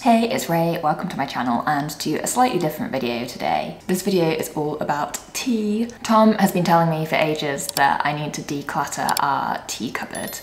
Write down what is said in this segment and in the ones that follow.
Hey, it's Rae, welcome to my channel and to a slightly different video today. This video is all about tea. Tom has been telling me for ages that I need to declutter our tea cupboard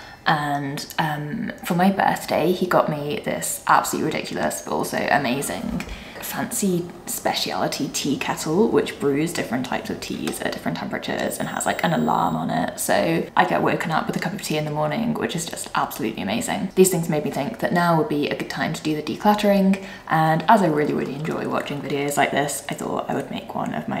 and um, for my birthday he got me this absolutely ridiculous but also amazing fancy specialty tea kettle which brews different types of teas at different temperatures and has like an alarm on it so I get woken up with a cup of tea in the morning which is just absolutely amazing. These things made me think that now would be a good time to do the decluttering and as I really really enjoy watching videos like this I thought I would make one of my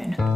own.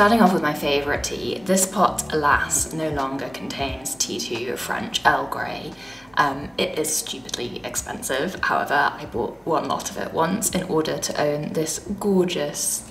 Starting off with my favourite tea, this pot, alas, no longer contains T2 French Earl Grey. Um, it is stupidly expensive, however, I bought one lot of it once in order to own this gorgeous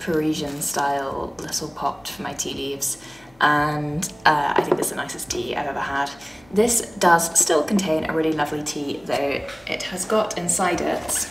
Parisian style little pot for my tea leaves and uh, I think this is the nicest tea I've ever had. This does still contain a really lovely tea though it has got inside it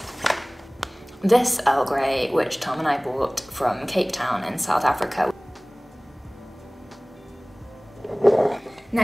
this Earl Grey, which Tom and I bought from Cape Town in South Africa.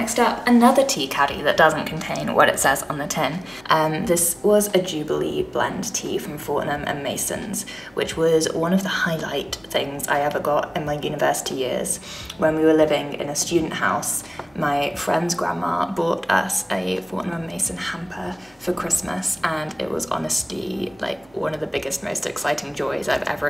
Next up, another tea caddy that doesn't contain what it says on the tin. Um, this was a Jubilee blend tea from Fortnum and Masons, which was one of the highlight things I ever got in my university years. When we were living in a student house, my friend's grandma bought us a Fortnum and Mason hamper for Christmas, and it was honestly like one of the biggest, most exciting joys I've ever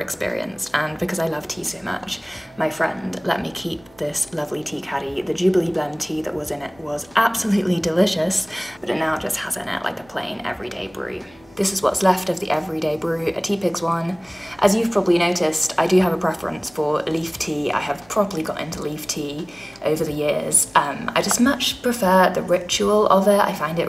experienced. And because I love tea so much, my friend let me keep this lovely tea caddy, the Jubilee blend tea that was in it was absolutely delicious, but it now just has in it like a plain everyday brew. This is what's left of the everyday brew, a Teapigs one. As you've probably noticed, I do have a preference for leaf tea. I have properly got into leaf tea over the years. Um, I just much prefer the ritual of it. I find it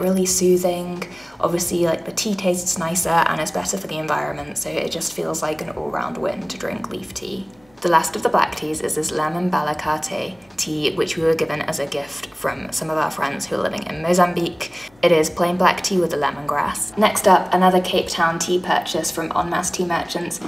really soothing. Obviously, like the tea tastes nicer and it's better for the environment, so it just feels like an all-round win to drink leaf tea. The last of the black teas is this lemon balakate tea, which we were given as a gift from some of our friends who are living in Mozambique. It is plain black tea with the lemongrass. Next up, another Cape Town tea purchase from En Masse Tea Merchants.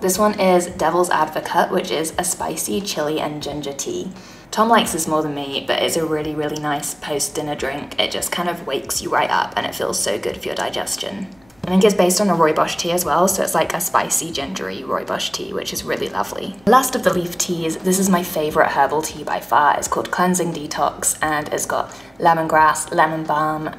This one is Devil's Advocate, which is a spicy chili and ginger tea. Tom likes this more than me, but it's a really, really nice post-dinner drink. It just kind of wakes you right up and it feels so good for your digestion. I think it's based on a rooibos tea as well, so it's like a spicy, gingery rooibos tea, which is really lovely. Last of the leaf teas, this is my favourite herbal tea by far. It's called Cleansing Detox, and it's got lemongrass, lemon balm,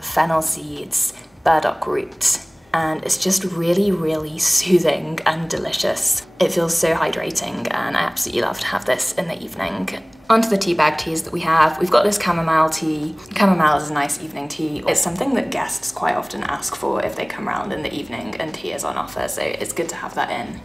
fennel seeds, burdock root, and it's just really, really soothing and delicious. It feels so hydrating, and I absolutely love to have this in the evening. Onto the tea bag teas that we have. We've got this chamomile tea. Chamomile is a nice evening tea. It's something that guests quite often ask for if they come around in the evening and tea is on offer, so it's good to have that in.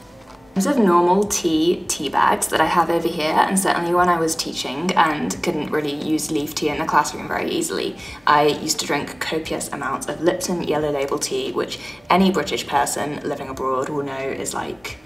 Terms of normal tea tea bags that I have over here, and certainly when I was teaching and couldn't really use leaf tea in the classroom very easily, I used to drink copious amounts of Lipton Yellow Label tea, which any British person living abroad will know is like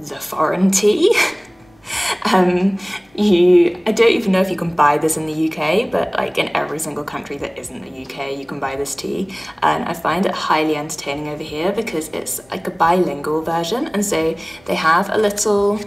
the foreign tea. Um, you, I don't even know if you can buy this in the UK, but like in every single country that isn't the UK, you can buy this tea. And I find it highly entertaining over here because it's like a bilingual version. And so they have a little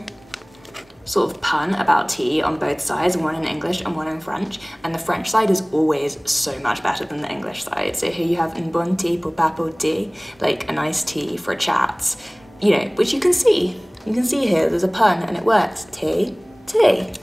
sort of pun about tea on both sides, one in English and one in French. And the French side is always so much better than the English side. So here you have un bon tea pour papoter, like a nice tea for chats, you know, which you can see you can see here there's a pun and it works. Tea, tea.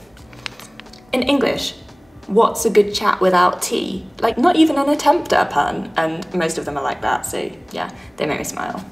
In English, what's a good chat without tea? Like not even an attempt at a pun and most of them are like that so yeah, they make me smile.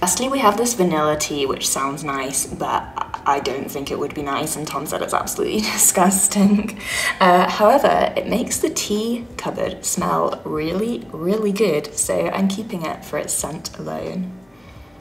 Lastly we have this vanilla tea which sounds nice but I don't think it would be nice and Tom said it's absolutely disgusting. Uh, however, it makes the tea cupboard smell really, really good so I'm keeping it for its scent alone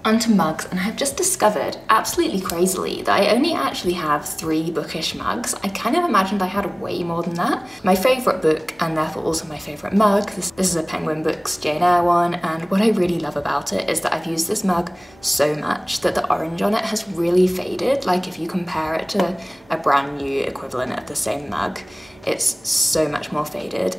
onto mugs and I've just discovered, absolutely crazily, that I only actually have three bookish mugs. I kind of imagined I had way more than that. My favourite book and therefore also my favourite mug, this, this, is a Penguin Books Jane Eyre one and what I really love about it is that I've used this mug so much that the orange on it has really faded. Like if you compare it to a brand new equivalent of the same mug, it's so much more faded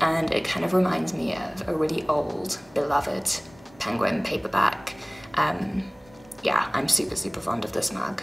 and it kind of reminds me of a really old, beloved penguin paperback. Um, yeah, I'm super, super fond of this mug.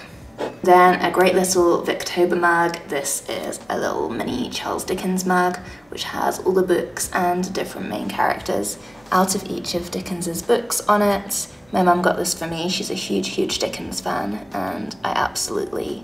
Then a great little Victober mug. This is a little mini Charles Dickens mug, which has all the books and different main characters out of each of Dickens's books on it. My mum got this for me. She's a huge, huge Dickens fan, and I absolutely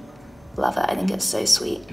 love it. I think it's so sweet.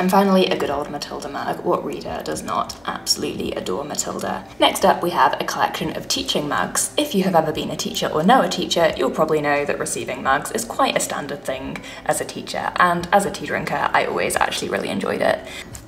And finally, a good old Matilda mug. What reader does not absolutely adore Matilda? Next up, we have a collection of teaching mugs. If you have ever been a teacher or know a teacher, you'll probably know that receiving mugs is quite a standard thing as a teacher, and as a tea drinker, I always actually really enjoyed it.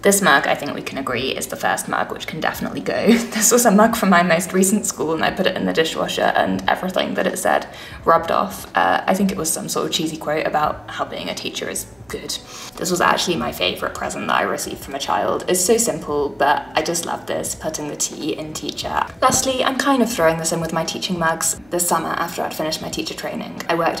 This mug, I think we can agree, is the first mug, which can definitely go. This was a mug from my most recent school, and I put it in the dishwasher, and everything that it said rubbed off. Uh, I think it was some sort of cheesy quote about how being a teacher is good. This was actually my favourite present that I received from a child. It's so simple, but I just love this, putting the tea in teacher. Lastly, I'm kind of throwing this in with my teaching mugs. This summer, after I'd finished my teacher training, I worked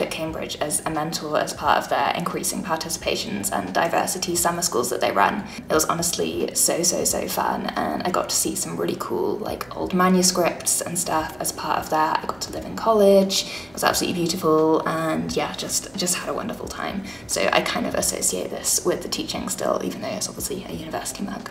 at Cambridge as a mentor as part of their increasing participations and diversity summer schools that they run. It was honestly so, so, so fun, and I got to see some really cool, like, old manuscripts and stuff as part of that. I got to live in college. It was absolutely beautiful, and yeah, just, just had a wonderful time. So I kind of associate this with the teaching still, even though it's obviously a university mug.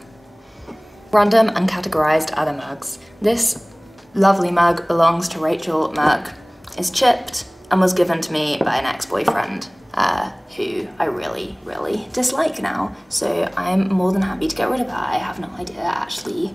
Random uncategorized other mugs. This lovely mug belongs to Rachel Mug. It's chipped and was given to me by an ex-boyfriend uh, who I really, really dislike now. So I'm more than happy to get rid of it. I have no idea actually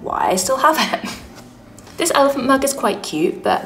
why I still have it. this elephant mug is quite cute, but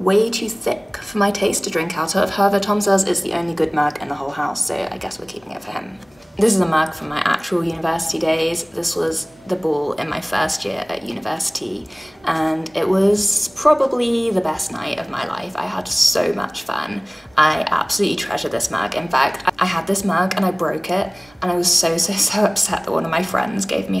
way too thick for my taste to drink out of. However, Tom says it's the only good mug in the whole house, so I guess we're keeping it for him. This is a mug from my actual university days. This was the ball in my first year at university, and it was probably the best night of my life. I had so much fun. I absolutely treasure this mug. In fact, I had this mug and I broke it, and I was so, so, so upset that one of my friends gave me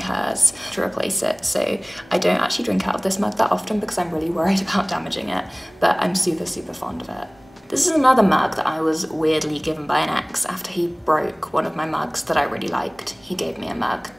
hers to replace it. So I don't actually drink out of this mug that often because I'm really worried about damaging it, but I'm super, super fond of it. This is another mug that I was weirdly given by an ex after he broke one of my mugs that I really liked. He gave me a mug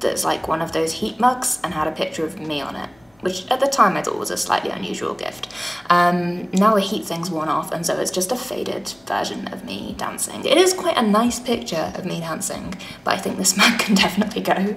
that's like one of those heat mugs and had a picture of me on it which at the time I thought was a slightly unusual gift. Um, now the heat thing's worn off and so it's just a faded version of me dancing. It is quite a nice picture of me dancing, but I think this mug can definitely go.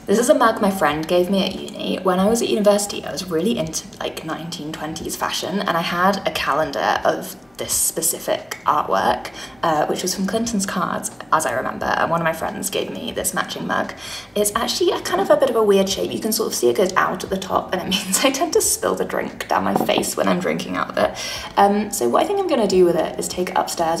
This is a mug my friend gave me at uni. When I was at university, I was really into like 1920s fashion and I had a calendar of this specific artwork, uh, which was from Clinton's cards, as I remember, and one of my friends gave me this matching mug. It's actually a kind of a bit of a weird shape. You can sort of see it goes out at the top, and it means I tend to spill the drink down my face when I'm drinking out of it. Um, so what I think I'm gonna do with it is take it upstairs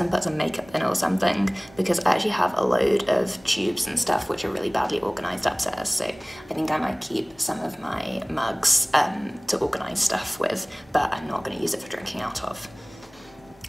and put some makeup in it or something, because I actually have a load of tubes and stuff which are really badly organized upstairs. So I think I might keep some of my mugs um, to organize stuff with, but I'm not gonna use it for drinking out of.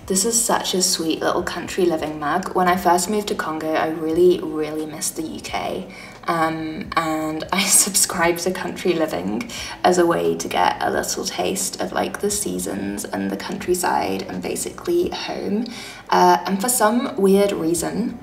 This is such a sweet little country living mug. When I first moved to Congo, I really, really missed the UK. Um, and I subscribed to Country Living as a way to get a little taste of like the seasons and the countryside and basically home. Uh, and for some weird reason,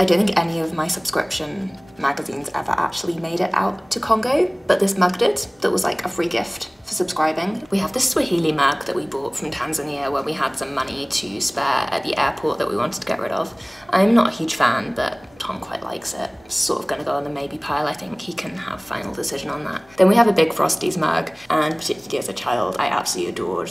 I don't think any of my subscription magazines ever actually made it out to Congo, but this mug did, that was like a free gift for subscribing. We have this Swahili mug that we bought from Tanzania where we had some money to spare at the airport that we wanted to get rid of. I'm not a huge fan, but Tom quite likes it. Sort of gonna go on the maybe pile, I think he can have final decision on that. Then we have a big Frosties mug, and particularly as a child, I absolutely adored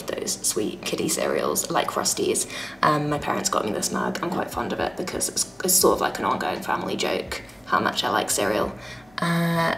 those sweet kiddie cereals like Frosties. Um, my parents got me this mug. I'm quite fond of it because it's, it's sort of like an ongoing family joke how much I like cereal. Uh,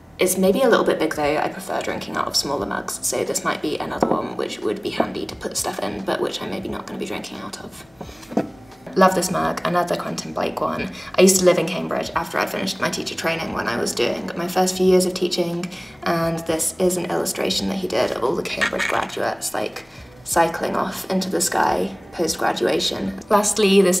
it's maybe a little bit big though, I prefer drinking out of smaller mugs, so this might be another one which would be handy to put stuff in, but which I'm maybe not going to be drinking out of. Love this mug, another Quentin Blake one. I used to live in Cambridge after I'd finished my teacher training when I was doing my first few years of teaching, and this is an illustration that he did of all the Cambridge graduates, like cycling off into the sky post-graduation. Lastly, this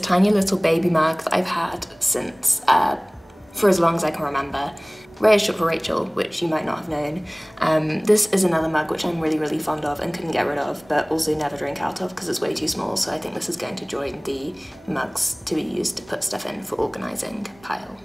tiny little baby mug that I've had since uh, for as long as I can remember. Rae is short for Rachel, which you might not have known. Um, this is another mug which I'm really, really fond of and couldn't get rid of, but also never drink out of because it's way too small, so I think this is going to join the mugs to be used to put stuff in for organising pile.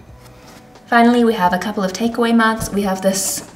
Finally, we have a couple of takeaway mugs. We have this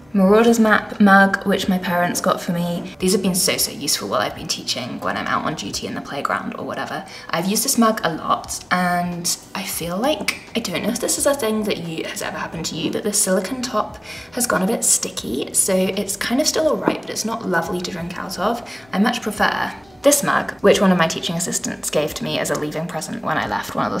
Marauders map mug, which my parents got for me. These have been so, so useful while I've been teaching when I'm out on duty in the playground or whatever. I've used this mug a lot and I feel like, I don't know if this is a thing that you, has ever happened to you, but the silicone top has gone a bit sticky. So it's kind of still all right, but it's not lovely to drink out of. I much prefer this mug, which one of my teaching assistants gave to me as a leaving present when I left one of the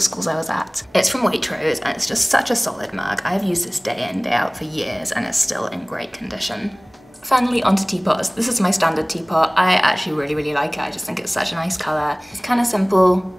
schools I was at. It's from Waitrose and it's just such a solid mug. I've used this day in, day out for years and it's still in great condition. Finally onto teapots. This is my standard teapot. I actually really, really like it. I just think it's such a nice colour. It's kind of simple,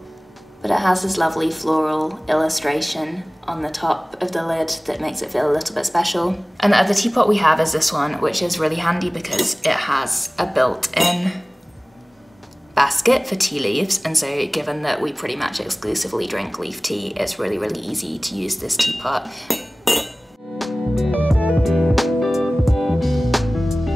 but it has this lovely floral illustration on the top of the lid that makes it feel a little bit special. And the other teapot we have is this one, which is really handy because it has a built-in basket for tea leaves and so given that we pretty much exclusively drink leaf tea it's really really easy to use this teapot.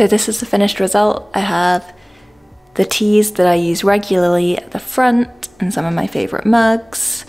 So this is the finished result. I have the teas that I use regularly at the front and some of my favourite mugs.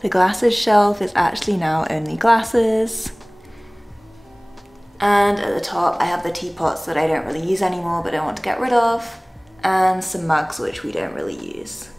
The glasses shelf is actually now only glasses. And at the top I have the teapots that I don't really use anymore but I want to get rid of. And some mugs which we don't really use.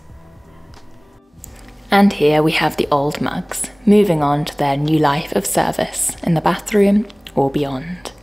And here we have the old mugs, moving on to their new life of service in the bathroom or beyond.